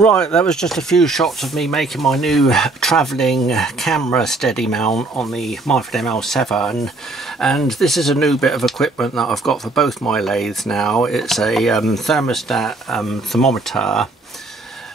Right, that was just a few shots of me making my new travelling camera steady mount on the Myford ML7 and this is a new bit of equipment that I've got for both my lathes now. It's a um, thermostat um, thermometer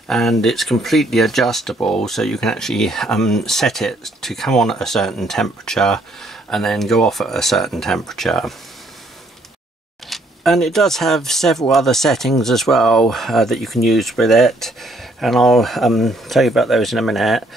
and it's completely adjustable so you can actually um, set it to come on at a certain temperature and then go off at a certain temperature and it does have several other settings as well uh, that you can use with it. And I'll um, tell you about those in a minute.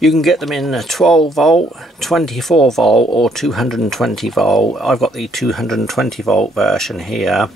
You can get them in 12 volt 24 volt or 220 volt. I've got the 220 volt version here.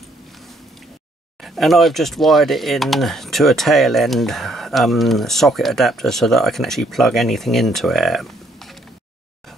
And I've just wired it in to a tail end um, socket adapter so that I can actually plug anything into it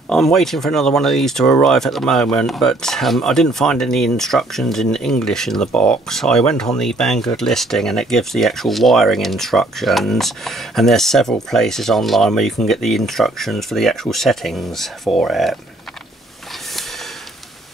I'm waiting for another one of these to arrive at the moment, but um, I didn't find any instructions in English in the box. I went on the Banggood listing and it gives the actual wiring instructions, and there's several places online where you can get the instructions for the actual settings for it.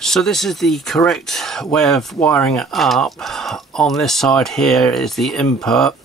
So this is the correct way of wiring it up. On this side here is the input,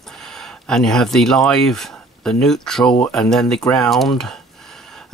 and you have the live, the neutral, and then the ground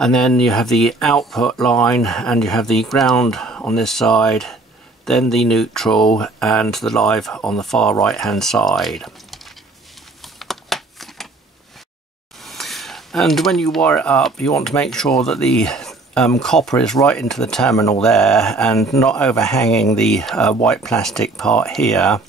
and then you have the output line and you have the ground on this side then the neutral and the live on the far right hand side. And when you wire it up you want to make sure that the um, copper is right into the terminal there and not overhanging the uh, white plastic part here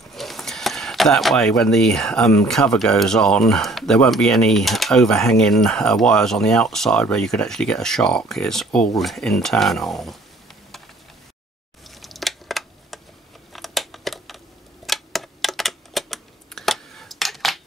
that way when the um, cover goes on there won't be any overhanging uh, wires on the outside where you could actually get a shock it's all internal.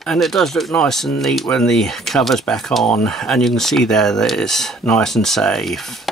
And it does look nice and neat when the cover's back on and you can see there that it's nice and safe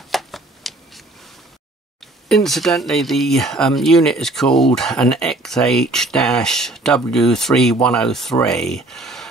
Incidentally, the um, unit is called an XH-W3103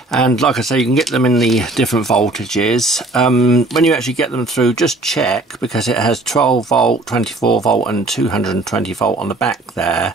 and like I say you can get them in the different voltages. Um, when you actually get them through just check because it has 12 volt 24 volt and 220 volt on the back there.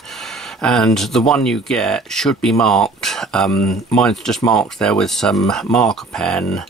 And the one you get should be marked um, mine's just marked there with some marker pen.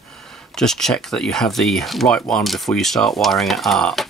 Just check that you have the right one before you start wiring it up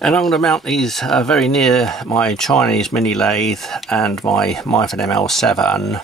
and I'm going to mount these uh, very near my Chinese mini lathe and my Myford ML7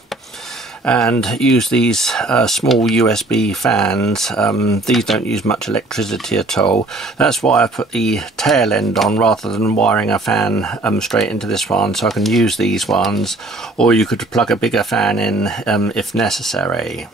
and use these uh, small USB fans. Um, these don't use much electricity at all. That's why I put the tail end on rather than wiring a fan um, straight into this one so I can use these ones or you could plug a bigger fan in um, if necessary.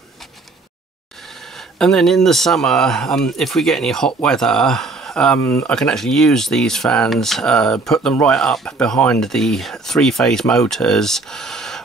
And then in the summer, um, if we get any hot weather, um, I can actually use these fans, uh, put them right up behind the three-phase motors.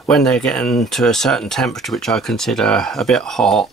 When they're getting to a certain temperature which I consider a bit hot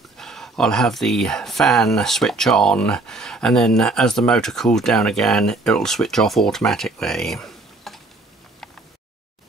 I'll have the fan switch on and then as the motor cools down again it'll switch off automatically.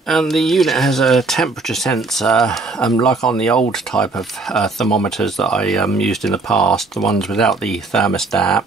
And the unit has a temperature sensor um, like on the old type of uh, thermometers that I um, used in the past the ones without the thermostat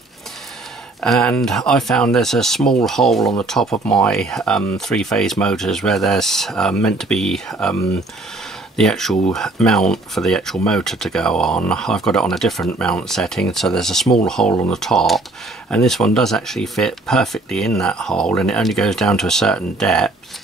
and I found there's a small hole on the top of my um, three-phase motors where there's um, meant to be um, the actual mount for the actual motor to go on. I've got it on a different mount setting so there's a small hole on the top and this one does actually fit perfectly in that hole and it only goes down to a certain depth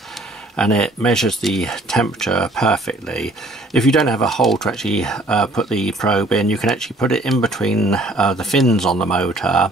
and it measures the temperature perfectly. If you don't have a hole to actually uh, put the probe in you can actually put it in between uh, the fins on the motor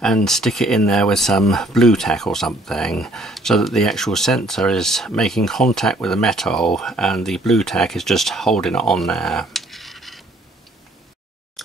and stick it in there with some Blu Tack or something so that the actual sensor is making contact with the metal and the Blu Tack is just holding it on there.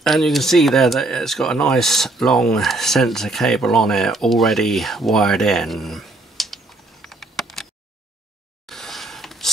And you can see there that it's got a nice long sensor cable on it already wired in.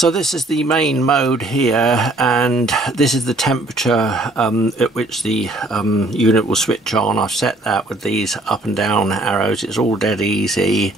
So this is the main mode here and this is the temperature um, at which the um, unit will switch on. I've set that with these up and down arrows, it's all dead easy.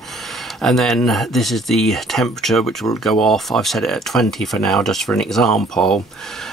And then this is the temperature which will go off. I've set it at 20 for now just for an example.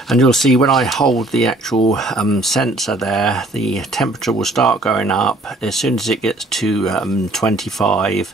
And you'll see when I hold the actual um, sensor there, the temperature will start going up as soon as it gets to um, 25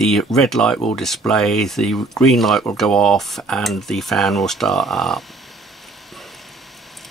the red light will display, the green light will go off and the fan will start up.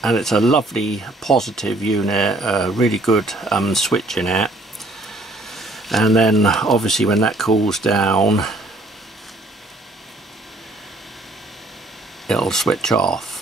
and it's a lovely positive unit uh, really good um, switch in it and then obviously when that cools down it'll switch off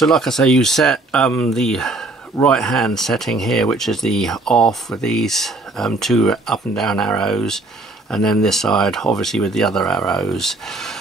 So like I say, you set um, the right hand setting here, which is the off with these um, two up and down arrows, and then this side obviously with the other arrows.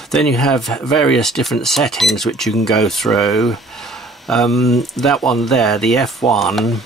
Then you have various different settings which you can go through. Um, that one there, the F1,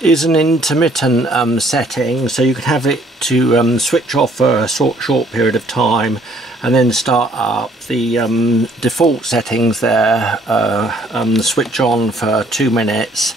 is an intermittent um, setting so you can have it to um, switch off for a short, short period of time and then start up the um, default settings there uh, um, switch on for two minutes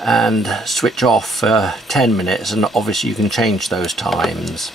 and switch off for 10 minutes and obviously you can change those times.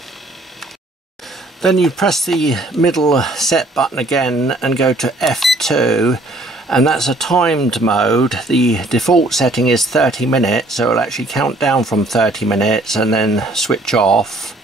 Then you press the middle set button again and go to F2 and that's a timed mode. The default setting is 30 minutes so it'll actually count down from 30 minutes and then switch off.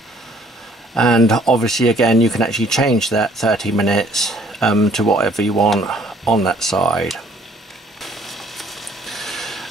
And obviously again you can actually change that 30 minutes um, to whatever you want on that side.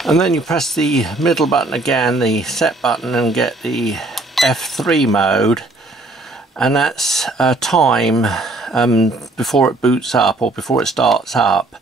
And then you press the middle button again the set button and get the F3 mode. And that's a time um, before it boots up or before it starts up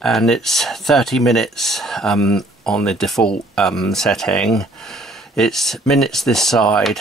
and it's 30 minutes um, on the default um, setting. It's minutes this side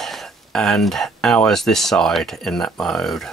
and hours this side in that mode.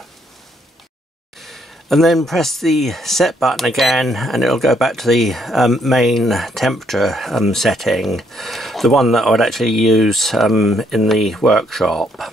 And then press the set button again and it'll go back to the um, main temperature um, setting. The one that I would actually use um, in the workshop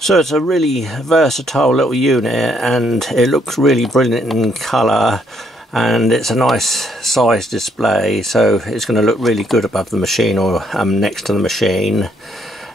so it's a really versatile little unit and it looks really brilliant in colour and it's a nice size display so it's going to look really good above the machine or um, next to the machine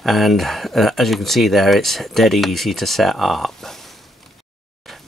and uh, as you can see there it's dead easy to set up.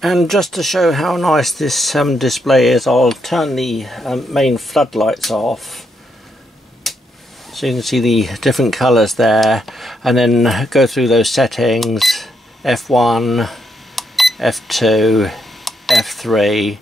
And just to show how nice this um, display is I'll turn the um, main floodlights off so you can see the different colours there and then go through those settings F1 F2 F3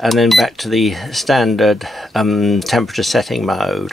and then back to the standard um, temperature setting mode.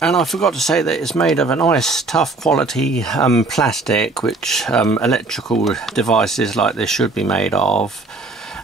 And I forgot to say that it's made of a nice tough quality um, plastic which um, electrical devices like this should be made of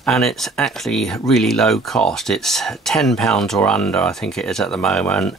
and it's actually really low cost. It's 10 pounds or under I think it is at the moment.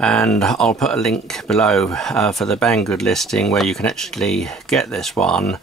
And I'll put a link below uh, for the Banggood listing where you can actually get this one.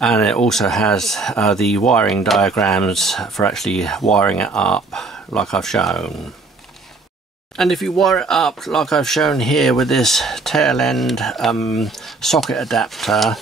And it also has uh, the wiring diagrams for actually wiring it up like I've shown. And if you wire it up like I've shown here with this tail end um, socket adapter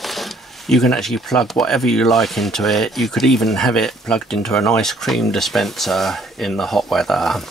you can actually plug whatever you like into it. You could even have it plugged into an ice cream dispenser in the hot weather.